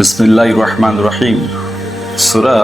বিসমিল্লাহ রহমান রহিম সুরা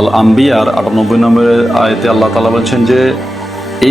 আল আম্বিয়ার আটানব্বই নম্বর আয়তে আল্লাহ তালা বলছেন যে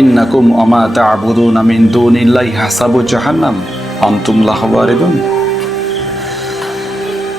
ইন্নাকুম আমা তা'বুদুনা মিন দুনিল্লাহি হাসাবু জাহান্নাম আনতুম লাহা ওয়ারিদুন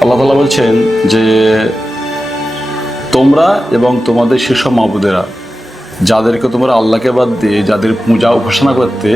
আল্লাহ তালা বলছেন যে তোমরা এবং তোমাদের সেসব মাবুদেরা, যাদেরকে তোমরা আল্লাহকে বাদ দিয়ে, যাদের পূজা উপাসনা করতে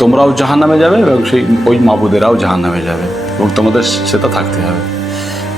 তোমরাও জাহান নামে যাবে এবং সেই ওই মাবুদেরাও জাহান নামে যাবে। এবং তোমাদের সেটা থাকতে হবে।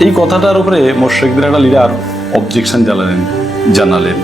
এই কথাটার উপরে মোর্শেকদের একটা লিডার অবজেকশন জানালেন জানালেন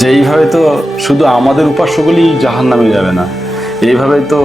যে এইভাবে তো শুধু আমাদের উপাস্যগুলি জাহান নামে যাবে না, এইভাবে তো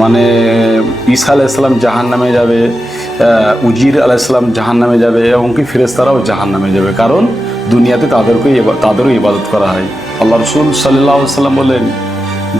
মানে ঈসা আলাইসাল্লাম জাহান নামে যাবে উজির আলাইসাল্লাম জাহান নামে যাবে এমনকি ফেরেস্তারাও জাহান নামে যাবে। কারণ দুনিয়াতে তাদেরকেই তাদেরও ইবাদত করা হয়। আল্লাহ রসুল সাল্লাহ সাল্লাম বলেন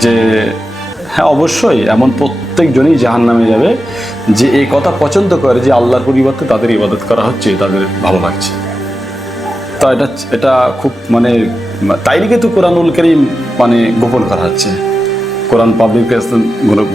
যে হ্যাঁ অবশ্যই। এমন প্রত্যেকজনই জাহান নামে যাবে যে এই কথা পছন্দ করে যে আল্লাহর পরিবর্তে তাদের ইবাদত করা হচ্ছে, তাদের ভালো লাগছে। তো এটা এটা খুব মানে তাই লিখে তো কোরআনুল করিম মানে গোপন করা হচ্ছে? কোরআন পাবলিক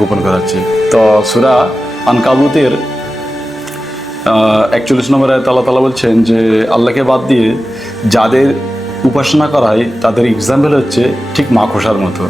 গোপন করা হচ্ছে। তো সুরা আনকাবুতের একচল্লিশ নম্বর আয়তে আল্লাহ তালা বলছেন যে, আল্লাহকে বাদ দিয়ে যাদের উপাসনা করা হয়, তাদের এক্সাম্পল হচ্ছে ঠিক মাকড়সার মতো।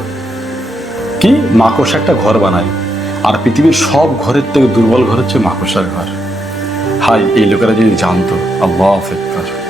কি? মাকড়সা একটা ঘর বানায়। আর পৃথিবীর সব ঘরের থেকে দুর্বল ঘর হচ্ছে মাকড়সার ঘর। হাই এই লোকেরা যদি জানতো, আল্লাহ ফেকবার